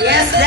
Yes,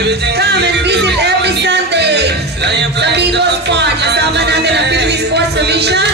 Come and visit every Sunday sa People's Park. Kasama namin ang Philippine Sports Commission,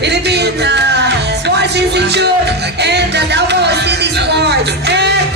Philippine uh, Sports Institute, and the Davao City Sports. And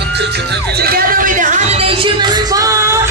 together with the Holiday Children's Park,